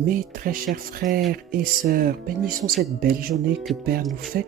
Mes très chers frères et sœurs, bénissons cette belle journée que Père nous fait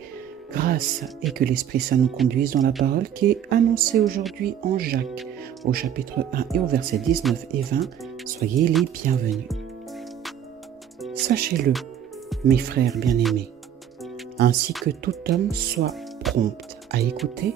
grâce et que l'Esprit Saint nous conduise dans la parole qui est annoncée aujourd'hui en Jacques au chapitre 1 et au verset 19 et 20. Soyez les bienvenus. Sachez-le, mes frères bien-aimés, ainsi que tout homme soit prompt à écouter,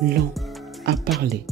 lent à parler,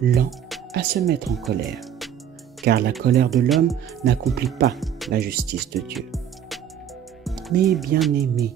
lent à se mettre en colère, car la colère de l'homme n'accomplit pas la justice de Dieu. Mes bien-aimés,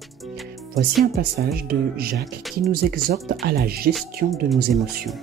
voici un passage de Jacques qui nous exhorte à la gestion de nos émotions.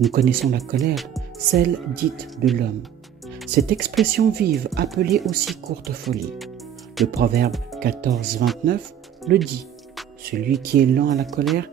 Nous connaissons la colère, celle dite de l'homme. Cette expression vive, appelée aussi courte folie. Le proverbe 14-29 le dit. Celui qui est lent à la colère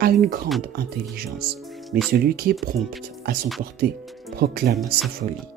a une grande intelligence, mais celui qui est prompt à s'emporter proclame sa folie.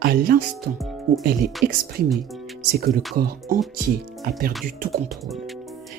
À l'instant où elle est exprimée, c'est que le corps entier a perdu tout contrôle.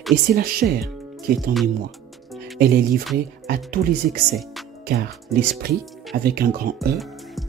Et c'est la chair qui est en émoi. Elle est livrée à tous les excès, car l'esprit, avec un grand E,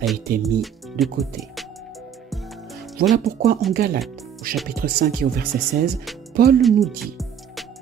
a été mis de côté. Voilà pourquoi en Galates, au chapitre 5 et au verset 16, Paul nous dit,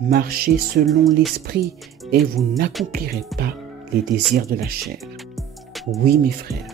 Marchez selon l'esprit et vous n'accomplirez pas les désirs de la chair. Oui mes frères,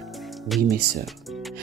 oui mes sœurs,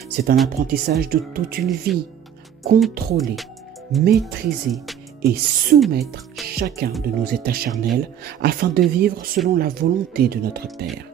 c'est un apprentissage de toute une vie. Contrôler, maîtriser et soumettre chacun de nos états charnels afin de vivre selon la volonté de notre Père.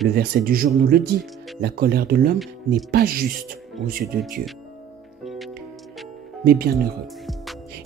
Le verset du jour nous le dit, la colère de l'homme n'est pas juste aux yeux de Dieu. Mais bienheureux,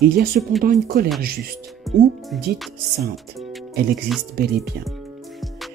il y a cependant une colère juste, ou dite sainte. Elle existe bel et bien.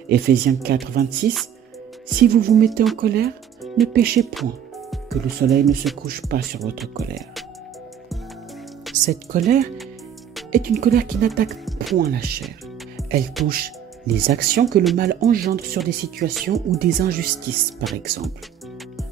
Éphésiens 4, 26. Si vous vous mettez en colère, ne péchez point, que le soleil ne se couche pas sur votre colère. Cette colère est une colère qui n'attaque point la chair. Elle touche les actions que le mal engendre sur des situations ou des injustices, par exemple.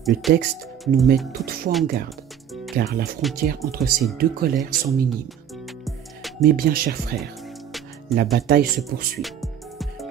Le texte nous met toutefois en garde, car la frontière entre ces deux colères sont minimes. Mais bien chers frères, la bataille se poursuit.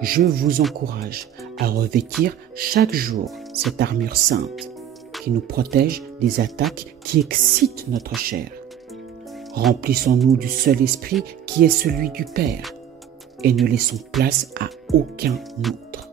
Je vous encourage à revêtir chaque jour cette armure sainte qui nous protège des attaques qui excitent notre chair. Remplissons-nous du seul esprit qui est celui du Père et ne laissons place à aucun autre.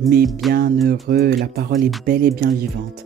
Mais bien heureux, la parole est belle et bien vivante.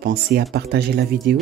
Pensez à partager la vidéo,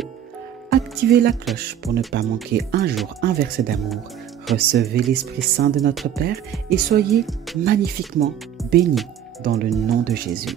activez la cloche pour ne pas manquer un jour un verset d'amour. Recevez l'Esprit Saint de notre Père et soyez magnifiquement bénis dans le nom de Jésus.